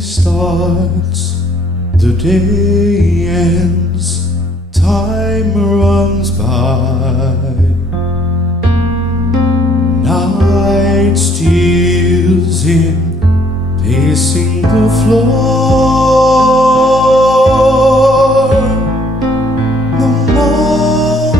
starts, the day ends, time runs by. Night steals in, pacing the floor. The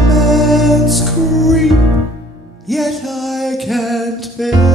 moments creep, yet I can't bear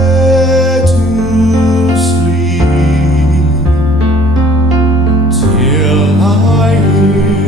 door.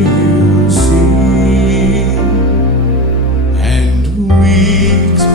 And months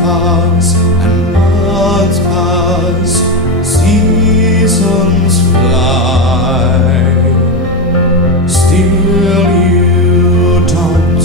paths, seasons fly, still your tons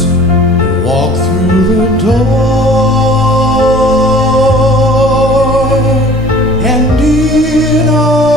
walk through the doors and in a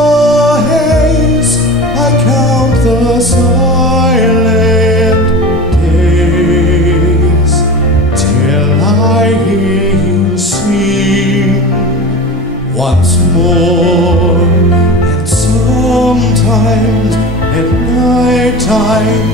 once more. And sometimes at night time,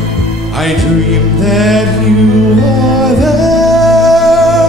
I dream that you are there,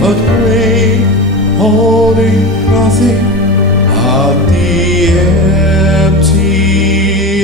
but rain holding nothing but the empty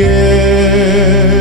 air.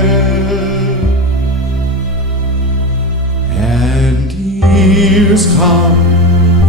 And years come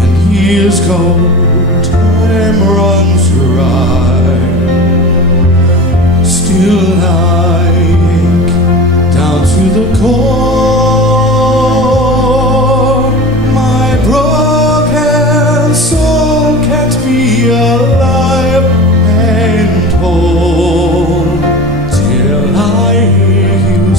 and years go,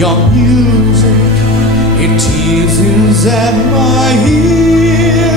your music, it teases at my ear.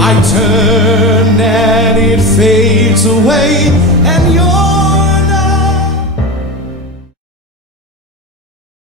I turn and it fades away, and you're